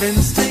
happens to